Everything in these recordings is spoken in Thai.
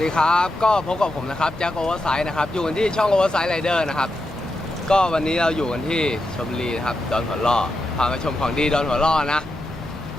วัสดีครับ ก็พบกับผมนะครับแจ็คโอเวอร์ไซด์นะครับ อยู่กันที่ช่องโอเวอร์ไซด์ไรเดอร์นะครับ ก็วันนี้เราอยู่กันที่ชลบุรีนะครับ ดอนหัวล่อพามาชมของดีดอนหัวล่อนะ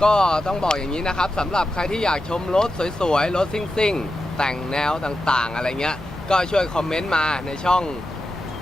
ก็ต้องบอกอย่างนี้นะครับสำหรับใครที่อยากชมรถสวยๆ รถซิ่งๆ แต่งแนวต่างๆ อะไรเงี้ย ก็ช่วยคอมเมนต์มาในช่อง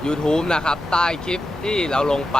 YouTube นะครับ ใต้คลิปที่เราลงไป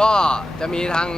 ก็จะมีทาง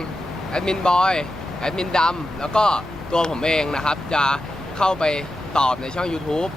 แอดมินบอยแอดมินดำแล้วก็ตัวผมเองนะครับ จะเข้าไปตอบในช่อง YouTube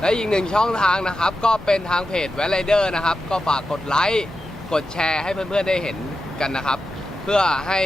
และอีกหนึ่งช่องทางนะครับ ก็เป็นทางเพจแวลไ i เดอร์นะครับ ก็ฝากกดไลค์กดแชร์ให้เพื่อนๆได้เห็นกันนะครับ เพื่อให้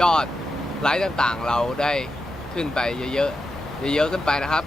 ยอดไลค์ต่างๆ เราได้ขึ้นไปเยอะๆเยอะๆขึ้นไปนะครับ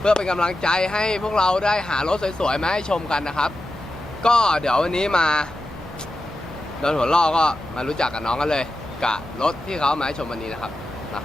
เพื่อเป็นกำลังใจให้พวกเราได้หารถสวยๆมาให้ชมกันนะครับ ก็เดี๋ยววันนี้มาโดนหัวล่อก็มารู้จักกับน้องกันเลย กับรถที่เขามาให้ชมวันนี้นะครับนะ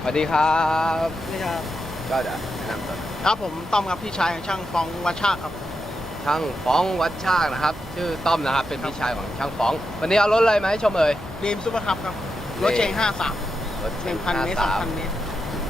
สวัสดีครับนี่ครับ ก็เดี๋ยวแนะนำตัวครับผมต้อมครับพี่ชายของช่างฟองวัชชาติครับ ช่างฟ้องวัดชากนะครับ ชื่อต้อมนะครับ เป็นพี่ชายของช่างฟ้อง วันนี้เอารถอะไรมาให้ชมเอ่ยดีมซุปเปอร์คัพครับนี่รถเชงห้าสามรถหนึ่งพันเมตรสองพันเมตร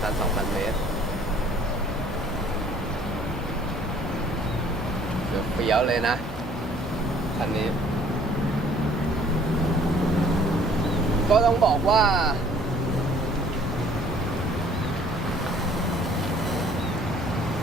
ตันสองพันเมตรเฟี้ยวๆเลยนะ คันนี้ ก็ต้องบอกว่า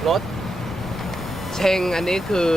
รถ เชงอันนี้คือ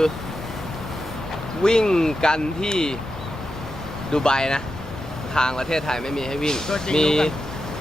วิ่งกันที่ดูไบนะ ทางประเทศไทยไม่มีให้วิ่ง ตัวจริงมีรู้กัน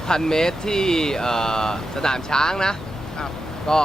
พันเมตรที่เอ่อสนามช้างนะ ครับ ก็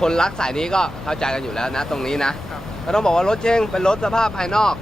คนรักสายนี้ก็เข้าใจกันอยู่แล้วนะตรงนี้นะครับ ก็ต้องบอกว่ารถเชงเป็นรถสภาพภายนอก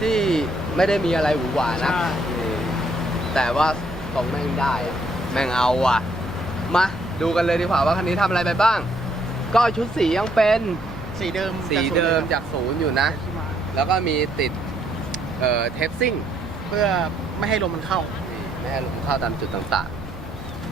ที่ไม่ได้มีอะไรหวือหวานะใช่ นี่แต่ว่าตรงแม่งได้อะแม่งเอาอะ มาดูกันเลยดีกว่าว่าคันนี้ทำอะไรไปบ้าง ก็ชุดสียังเป็นสีเดิมสีเดิมจาจากศูนย์อยู่นะกศูนย์เลยครับแล้วก็มีติดเอ่อเทปซิ่งเพื่อไม่ให้ลมมันเข้านี่ไม่ให้ลมเข้าตามจุดต่าง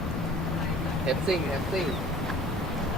ๆเทปซิ่งเทปซิ่ง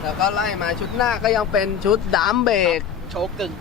แล้วก็ไล่มาชุดหน้าก็ยังเป็นชุดดามเบรกโชกกึ่ง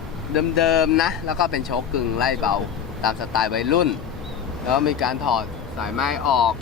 เดิมๆนะ แล้วก็เป็นโชคกึ่งไล่เบาตามสไตล์วัยรุ่น แล้วก็มีการถอดสายไม้ออก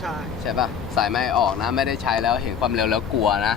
ใช่ใช่ปะสายไม้ออกนะ ไม่ได้ใช้แล้วเห็นความเร็วแล้วกลัวนะ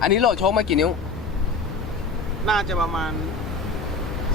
อันนี้โหลดโชคมากี่นิ้วน่าจะประมาณ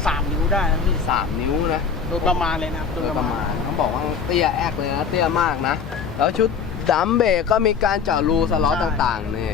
สามนิ้วได้นะพี่3นิ้วนะโดยประมาณเลยนะครับโดยประมาณต้องบอกว่าเตี้ยแอกเลยนะเตี้ยมากนะ แล้วชุดดัมเบรกก็มีการเจาะรูสล็อตต่างๆนี่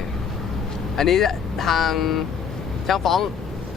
อันนี้ทางช่างฟ้อง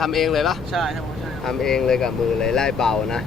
ทำเองเลยปะใช่ครับผมใช่ครับทำเองเลยกับมือเลยไล่เบานะ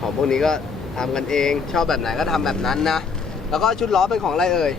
ของพวกนี้ก็ทำกันเองชอบแบบไหนก็ทำแบบนั้นนะ แล้วก็ชุดล้อเป็นของอะไรเอ่ย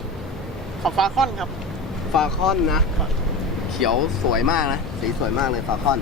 ของฟาคอนครับฟาคอนนะเขียวสวยมากนะ สีสวยมากเลยฟาคอน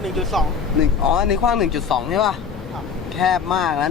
หนึ่งจุดสองหนึ่งอ๋ออันนี้กว้าง 1.2 ใช่ป่ะ ครับแคบมากนะ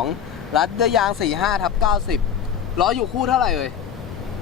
1.2 รัดด้วยยาง 45ทับ90ล้ออยู่คู่เท่าไหร่เอ่ย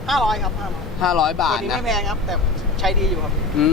ห้าร้อยครับห้าร้อย500 บาตัวทนี้นะ ไม่แพงครับ แต่ใช้ดีอยู่ครับ อื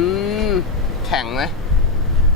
ม แข็งไหม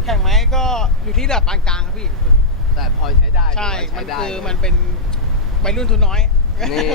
แข่งไหมก็อยู่ที่ระดับปานกลางครับพี่ แต่พอใช้ได้ใช่ ถือว่ามันได้ คือมันเป็นวัยรุ่นทุนน้อยนี่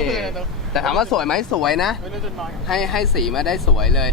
แต่ถามว่าสวยไหมสวยนะ วัยรุ่นทุนน้อยครับให้ให้สีมาได้สวยเลย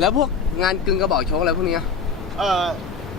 แล้วพวกงานกึ่งกระบอกโชกอะไรพวกเนี้ยเอ่อ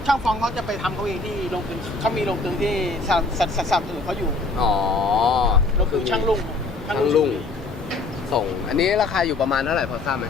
ช่างฟองเขาจะไปทำเขาเองที่โรงกลึงเขามีโรงกลึงที่สัตว์สัตว์สัตว์สัตว์อื่นเขาอยู่อ๋อโรงกลึงช่างลุงช่างลุงส่ง อันนี้ราคาอยู่ประมาณเท่าไหร่พอทราบไหม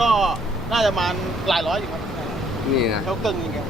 ก็น่าจะประมาณหลายร้อยอยู่ครับนี่นะเขากึ่งอย่างเดียว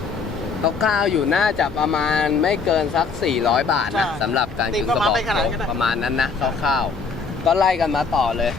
คร่าวๆอยู่น่าจะประมาณไม่เกินสัก 400 บาทนะใช่สำหรับการกึ่งกระระมาณบอกไปขนาดนั้นก็ได้ ประมาณนั้นนะคร่าวๆก็ไล่กันมาต่อเลย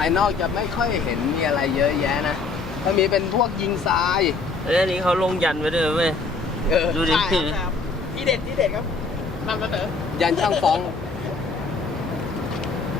ภายนอกจะไม่ค่อยเห็นมีอะไรเยอะแยะนะก็มีเป็นพวกยิงทราย เอ้ยอันนี้เขาลงยันไว้ด้วยเว้ย เออ ดูดิใช่ครับใช่ครับที่เด็ดที่เด็ดครับนำเสนอยันช่างฟ้อง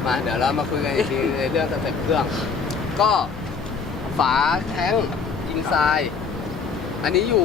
มาเดี๋ยวเรามาคุยกันอีกทีในเรื่องสเต็ปเครื่อง ก็ฝาแท้งยิงทราย อันนี้อยู่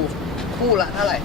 คู่ละเท่าไหร่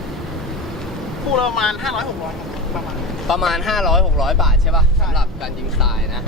คู่ละประมาณห้าร้อยหกร้อยประมาณ ประมาณ 500 600 บาทใช่ป่ะใช่ สำหรับการยิงทรายนะ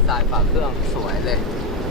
ยิงทรายฝาเครื่องสวยเลย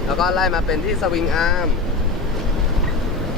แล้วก็ไล่มาเป็นที่สวิงอาร์ม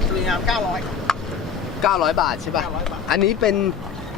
สวยงามเก้าร้อย900 บาทใช่ป่ะ 900บาท อันนี้เป็น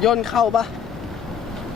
ย่นเข้าป่ะ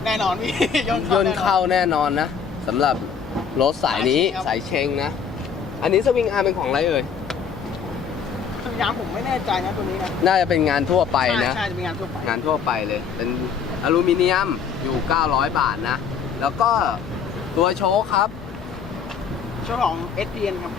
แน่นอนพี่ ย่นย่นเข้าเข้าแน่นอนนะสำหรับรถสายนี้สาสายยเชเชงงครับนะ อันนี้สวิงอาร์มเป็นของอะไรเอ่ยสวยงามผมไม่แน่ใจนะตัวนี้นะน่าจะเป็นงานทั่วไปนะใช่ใช่จะเป็นงานทั่วไปงานทั่วไปเลย เป็นอลูมิเนียมอยู่ 900 บาทนะ แล้วก็ตัวโชคครับ โชชุดของ SPN ครับ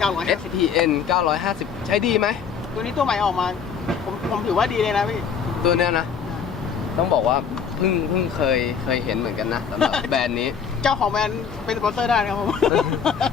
950 SPN 950 ใช้ดีไหม ตัวนี้ตัวใหม่ออกมา ผมผมถือว่าดีเลยนะพี่ ตัวเนี้ยนะ ต้องบอกว่าเพิ่งเพิ่งเคยเคยเห็นเหมือนกันนะสำหรับแบรนด์นี้ เจ้าของแบรนด์เป็นสปอนเซอร์ได้นะครับผม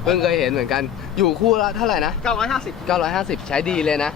เพิ่งเคยเห็นเหมือนกัน อยู่คู่ละเท่าไหร่นะ 950 950 ใช้ดีเลยนะ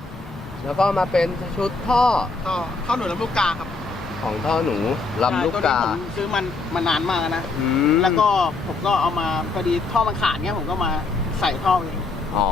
แล้วก็มาเป็นชุดท่อ ก็เข้าหน่วยลำลูกกาครับ ของท่อหนูลำลูกกา ใช่ตัวนี้ผมซื้อมันมานานมากแล้วนะอืมแล้วก็ผมก็เอามาพอดีท่อมันขาดเงี้ยผมก็มาใส่ท่อเองอ๋อ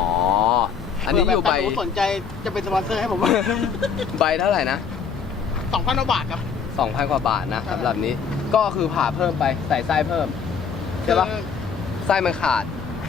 อันนี้อยู่ใบเผื่แบบใครสนใจจะเป็นสปอนเซอร์ให้ผมใบเท่าไหร่นะ สองพันกว่าบาทครับ 2,000 กว่าบาทนะใช่ สำหรับนี้ ก็คือผ่าเพิ่มไปใส่ไส้เพิ่ม ใช่ปะคือไส้มันขาด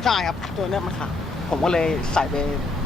ใช่ครับตัวเนี้ยมันขาดผมก็เลยใส่ไป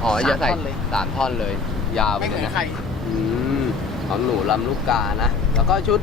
อ๋ออย่าใส่สมท่อนเลย สามท่อนเลย ยาวไปไม่เหเลมืยอนนะใครอืม ของหนูลำลูกกานะ แล้วก็ชุด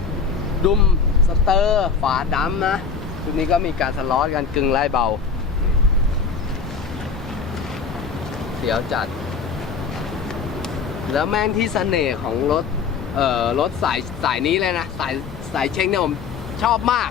ดุมสเตอร์ฝาดำนะชุดนี้ก็มีการสล็อตกันกึ่งไล่เบาเสียวจัด แล้วแม่งที่เสน่ห์ของรถ เอ่อ รถสายสายนี้เลยนะ สายสายเช็คเนี่ยผมชอบมาก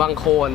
บางโคน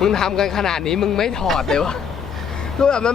มึงทำกันขนาดนี้มึงไม่ถอดเลยวะคือแบบมัน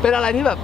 เป็นอะไรที่แบบ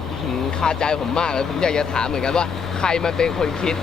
คาใจผมมากเลย ผมอยากจะถามเหมือนกันว่า ใครมันเป็นคนคิด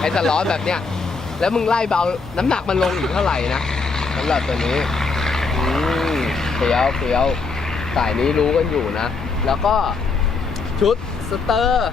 ไอ้สล้อแบบเนี้ยแล้วมึงไล่เบาน้ำหนักมันลงอยู่เท่าไหร่นะสำหรับตัวนี้อืมเฟี้ยวเฟี้ยวสายนี้รู้กันอยู่นะ แล้วก็ชุดสเตอร์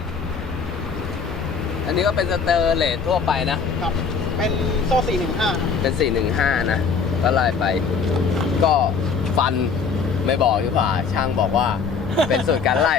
อันนี้ก็เป็นสเตอร์เลททั่วไปนะ ครับ เป็นโซ่สี่หนึ่งห้าเป็น 415 นะ ก็ไล่ไป ก็ฟันไม่บอกดีกว่าช่างบอกว่า เป็นสูตรการไล่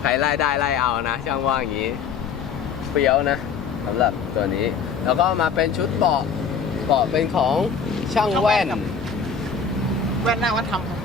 ใครไล่ได้ไล่เอานะ ช่างว่าอย่างนี้เฟี้ยวนะสำหรับตัวนี้ แล้วก็มาเป็นชุดเบาะเบาะเป็นของช่างแว่น แว่นหน้าวัดทำครับ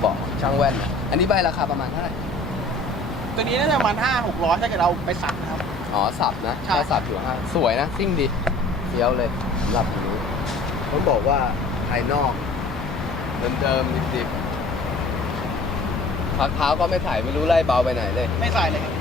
เบาะช่างแว่น อันนี้ใบราคาประมาณเท่าไหร่ตัวนี้น่าจะประมาณห้าหกร้อยถ้าเกิดเราไปสั่งนะครับ อ๋อสับนะใช่ถ้าสับอยู่ห้าสวยนะซิ่งดีเฟี้ยวเลยสำหรับอันนี้ต้องบอกว่าภายนอก เดิมๆดิบๆพักเท้าก็ไม่ถ่ายไม่รู้ไล่เบาไปไหนเลย ไม่ใส่เลยครับ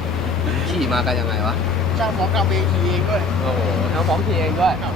ขี่มากันยังไงวะช่างพร้อมทำเองขี่เองด้วย โอ้โหทั้งพร้อมขี่เองด้วย ครับ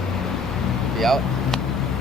เดี๋ยว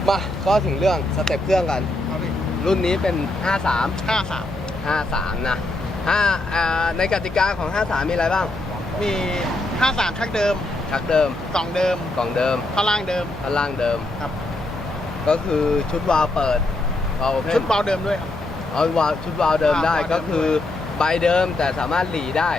มาก็ถึงเรื่องสเต็ปเครื่องกัน เอาดิรุ่นนี้เป็น 53 ห้าสาม53 นะห้าอ่าในกติกาของ 53 มีอะไรบ้างมีห้าสามชักเดิมชักเดิมกล่องเดิมกล่องเดิมข้างล่างเดิมข้างล่างเดิม ครับ ก็คือชุดวาล์วเปิดวาล์วเพชุดเบาเดิมด้วยครับ เอาวาล์วชุดวาล์วเดิมได้วาล์วเดิม ก็คือใบเดิมแต่สามารถหลีได้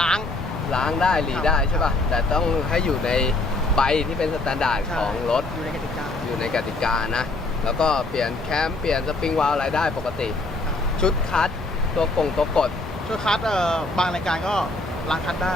ล้าง ล้างได้หลีได้ใช่ป่ะ แต่ต้องให้อยู่ในใบที่เป็นสแตนดาร์ดใช่ของรถ อยู่ในกติกา อยู่ในกติกานะ แล้วก็เปลี่ยนแคมเปลี่ยนสปริงวาล์วอะไรได้ปกติ ชุดคัดตัวกงตัวกด ชุดคัดเอ่อบางรายการก็ล้างคัดได้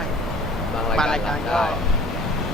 บางรายบางการรายการทำก็ได้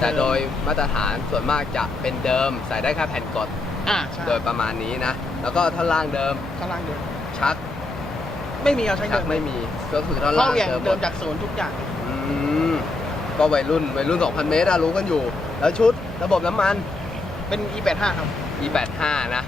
แต่โดยมาตรฐานส่วนมากจะเป็นเดิมใส่ได้แค่แผ่นกดอ่าใช่โดยประมาณนี้นะ แล้วก็ท่อนล่างเดิมข้างล่างเดิมชัก ไม่มีเอาชักชัเดิกมไม่มีก็คือท่อนเข้าล่างอย่างเดิมหมเดิดมจากศูนย์ทุกอย่าง อืมก็วัยรุ่นวัยรุ่น 2,000 เมตรอะรู้กันอยู่ แล้วชุดระบบน้ำมัน เป็น e85 ครับ E85 นะ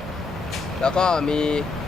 แล้วก็มี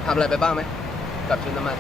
ทำอะไรไปบ้างไหมกับชุดน้ำมัน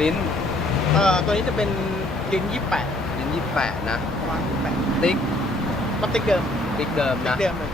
ลิ้นเอ่อตัวนี้จะเป็นลิ้น28ลิ้น 28 นะประมาณ28ติ๊กมันติ๊กเดิมติ๊กเดิมติ๊นะกเดิมเลย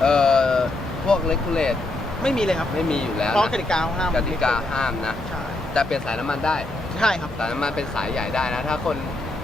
เอ่อพวกเลกูเลตไม่มีเลยครับไม่มีอยู่แล้วเพราะนะกติกาห้ามกติกาห้ามนะ ใช่ แต่เปลี่ยนสายน้ำมันได้ ใช่ครับ สายน้ำมันเป็นสายใหญ่ได้นะ ถ้าคน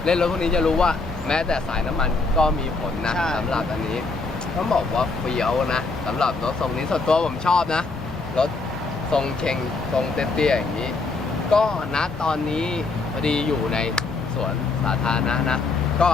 เล่นรถพวกนี้จะรู้ว่าแม้แต่สายน้ำมันก็มีผลนะใช่ สำหรับอันนี้ต้องบอกว่าเฟี้ยวนะสำหรับรถทรงนี้ส่วนตัวผมชอบนะ รถทรงเชงทรงเตี้ยๆอย่างนี้ ก็ณตอนนี้พอดีอยู่ในสวนสาธารณะนะ ก็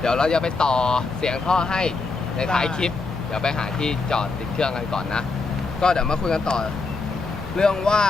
เดี๋ยวเราจะไปต่อเสียงท่อให้ในท้ายคลิป เดี๋ยวไปหาที่จอดติดเครื่องกันก่อนนะ ก็เดี๋ยวมาคุยกันต่อ เรื่องว่า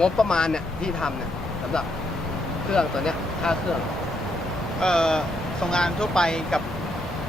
งบประมาณเนี่ยที่ทำเนี่ยสำหรับเครื่องตัวเนี้ยค่าเครื่อง เอ่อส่งงานทั่วไปกับ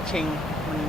เชงมัน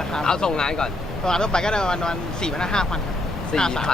ราคาเอาส่งงานก่อนส่งงานทั่วไปก็ได้ประมาณวันสี่พันห้าพันครับ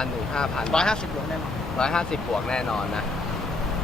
4,000ถึง5,000ร้อยห้าสิบรวมแน่นอน150บวกแน่นอนนะ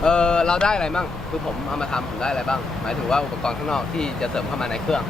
เออเราได้อะไรบ้างคือผมเอามาทำผมได้อะไรบ้าง หมายถึงว่าอุปกรณ์ข้างนอกที่จะเสริมเข้ามาในเครื่อง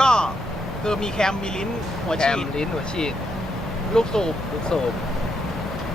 ก็คือมีแคมมีลิ้นหัวแคฉีมดลิ้นหัวฉีดลูกสูบลูกสูบ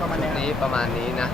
ประมาณชุดเนี้ยนี้ประมาณนี้นะ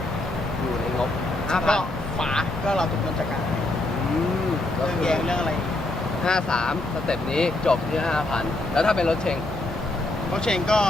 อยู่ในงบก็5,000ฝาก็เราถูกเงินจากการอืมก็เรื่องคืแยองเรื่องอะไร53สเต็ปนี้จบที่5,000แล้วถ้าเป็นรถเชงรถเชงก็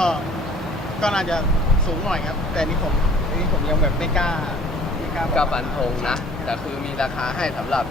ก็น่าจะสูงหน่อยครับ แต่นี่ผมอันนี้ผมยังแบบไม่กล้าไม่กล้าบอกก็ฟันธงนะ แต่คือมีราคาให้สำหรับ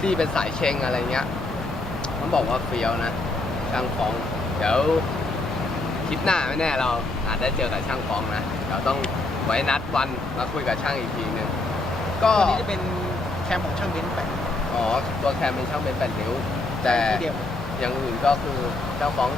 ที่เป็นสายเชงอะไรเงี้ยต้องบอกว่าเฟี้ยวนะ ช่างฟอง เดี๋ยวคลิปหน้าไม่แน่เราอาจได้เจอกับช่างฟองนะ เราต้องไว้นัดวันมาคุยกับช่างอีกทีหนึงก็ตัวนี้จะเป็นแคมของช่างเบนซ์แปดอ๋อตัวแคมเป็นช่างเป็นแปดนิ้ว แต่ที่เดียวอย่างอื่นก็คือเจ้าของ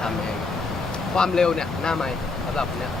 ทำเอง ความเร็วเนี่ยหน้าไม้สำหรับเนี้ย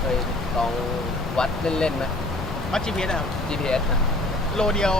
เคยลองวัดเล่นๆไหมมัด GPS นะครับ GPS นะโลเดียว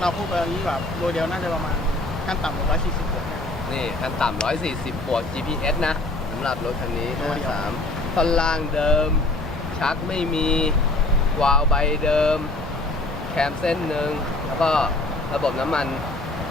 เราพูดไปอย่างนี้แบบโลเดียวน่าจะประมาณขั้นต่ำร้อยสี่สิบกว่า นี่ขั้นต่ำ140บวก GPS นะสำหรับรถคันนี้โอ้เดี๋ยว 53 ท่อนล่างเดิม ชักไม่มี วาล์วใบเดิม แคมเส้นหนึ่งแล้วก็ระบบน้ำมัน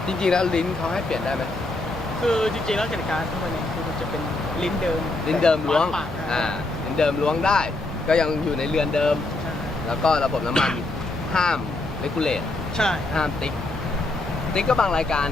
จริงๆแล้วลิ้นเขาให้เปลี่ยนได้ไหมคือจริงๆแล้วกิจการทุกวันนี้คือมันจะเป็นลิ้นเดิมลิ้นเดิมล้วงปากนะอ่าลิ้นเดิมล้วงได้ ก็ยังอยู่ในเรือนเดิม ใช่แล้วก็ระบบน้ำมัน ห้ามเลกูเลตใช่ห้ามติ๊ก ติ๊กก็บางรายการ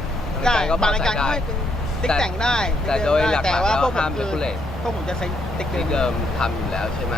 ได้ก็บางรายการใส่ก็ได้ให้เป็นติ๊กแต่แต่งได้แต่โดยหลักๆแต่ว่าแล้วพวกผมห้ามเลคือ กูเลต พวกผมจะใช้ติ๊กที่เดิเดิมมทำอยู่แล้วใช่ไหม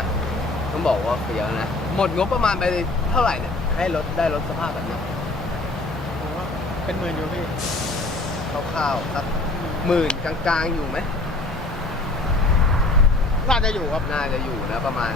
ต้องบอกว่าเฟี้ยวนะ หมดงบประมาณไปเท่าไหร่เนี่ยให้รถได้รถสภาพแบบนี้ผมว่าเป็นหมื่นอยู่พี่คร่าวๆสักหมื่นกลางๆอยู่ไหมน่าจะอยู่ครับน่าจะอยู่นะประมาณ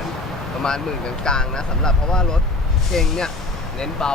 ประมาณหมื่นกลางๆนะสำหรับเพราะว่ารถเก่งเนี่ยเน้นเบา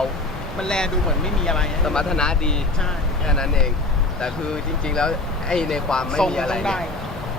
มันแลดูเหมือนไม่มีอะไรนะสมรรถนะดีใช่แค่นั้นเอง แต่คือจริงๆแล้วไอ้ในความไม่ทรงมีมันอะไรต้องเนี่ได้ย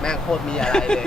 แม่งโคตรมีอะไรเลย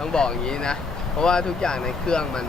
ต้องบอกอย่างนี้นะ เพราะว่าทุกอย่างในเครื่องมัน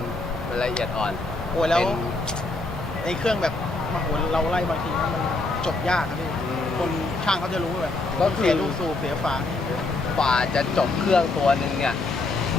มันละเอียดอ่อนโอ้ยแล้วเป็นไอ้เครื่องแบบมาโหเราไล่บางทีมันจบยากนะพี่อืม คนช่างเขาจะรู้แบบก็คือ เสียลูกสูบเสียฝากว่าจะจบเครื่องตัวหนึ่งเนี่ย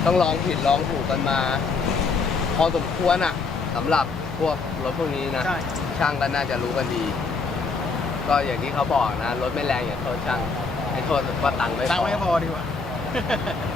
ต้องลองผิดลองถูกกันมา พอสมควรอะสำหรับพวกรถพวกนี้นะ ใช่ ช่างก็น่าจะรู้กันดี ก็อย่างที่เขาบอกนะ รถไม่แรงอย่าโทษช่างให้โทษว่าตังค์ไม่พตั้งอไว้ให้พอดีกว่า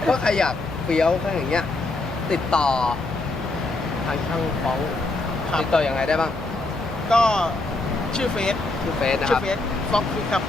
ก็ใครอยากเฟี้ยวก็อย่างเงี้ย ติดต่อทางช่างฟ้องครับ ติดต่อยังไงได้บ้างก็ชื่อเฟซชื่อเฟซนะคชื่รัอบเฟซฟองฟิกครับ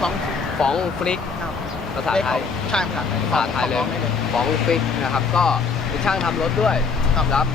ฟองฟ้องฟลิกครับภาษาไทยใช่ภาษาไทยภาษาไทยเลยฟองได้เลยฟ้องฟลิกนะครับ ก็เป็นช่างทำรถด้วยครับรับ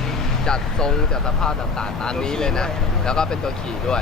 จัดทรงจัดสภาพต่างๆตามนี้เลยนะ ตัวขี่ด้วย แล้วก็เป็นตัวขี่ด้วย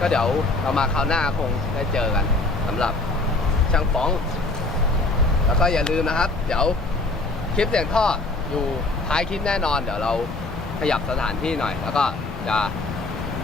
ก็เดี๋ยวเรามาคราวหน้าคงได้เจอกันสำหรับช่างฟ้อง แล้วก็อย่าลืมนะครับ เดี๋ยวคลิปเสียงท่ออยู่ท้ายคลิปแน่นอน เดี๋ยวเราขยับสถานที่หน่อย แล้วก็จะ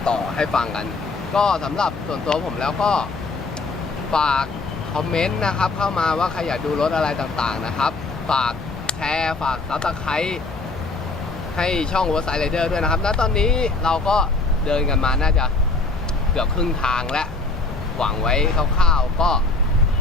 ต่อให้ฟังกัน ก็สำหรับส่วนตัวผมแล้วก็ฝากคอมเมนต์นะครับ เข้ามาว่าใครอยากดูรถอะไรต่างๆนะครับ ฝากแชร์ ฝากซับสไครต์ให้ช่อง Oversize Rider ด้วยนะครับ ณ ตอนนี้เราก็เดินกันมาน่าจะเกือบครึ่งทางแล้วหวังไว้คร่าวๆก็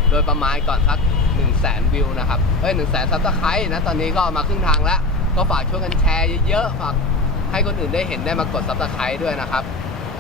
โดยประมาณก่อนสัก1 0 0 0 0แสนวิวนะครับเอ้ย1 0 0 0 0แสนซับสไครต์นะตอนนี้ก็มาครึ่งทางแล้ว ก็ฝากช่วยกันแชร์เยอะๆฝากให้คนอื่นได้เห็นได้มากดซับสไครต์ด้วยนะครับ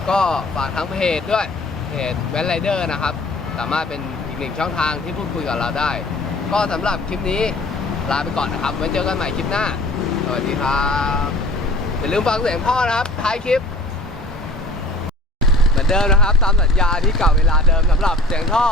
ก็ฝากทั้งเพจด้วยเพจแวนไรเดอร์นะครับ สามารถเป็นอีกหนึ่งช่องทางที่พูดคุยกับเราได้ ก็สำหรับคลิปนี้ลาไปก่อนนะครับไว้เจอกันใหม่คลิปหน้า สวัสดีครับอย่าลืมฟังเสียงพ่อนะครับท้ายคลิป เหมือนเดิมนะครับ ตามสัญญาที่เก่าเวลาเดิมสำหรับเสียงท่อ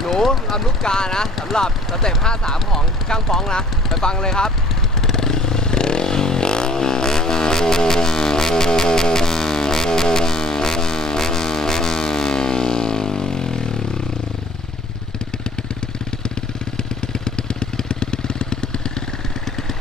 หนูลำลูกกานะสำหรับสเต็ป 53 ของช่างฟ้องนะ ไปฟังเลยครับ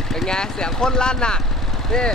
เป็นไง เสียงโคนลั่นน่ะ นี่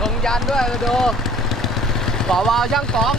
ลงยันด้วยมาดูขอวาวช่างฟ้อง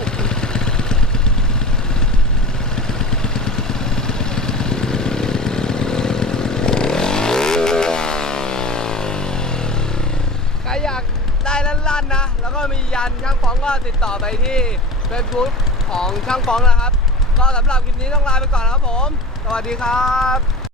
ใครอยากได้ลั่ นนะ แล้วก็มียันช่างฟ้องก็ติดต่อไปที่เฟซบุ๊กของช่างฟ้องนะครับ ก็สำหรับคลิปนี้ต้องลาไปก่อนนะครับผม สวัสดีครับ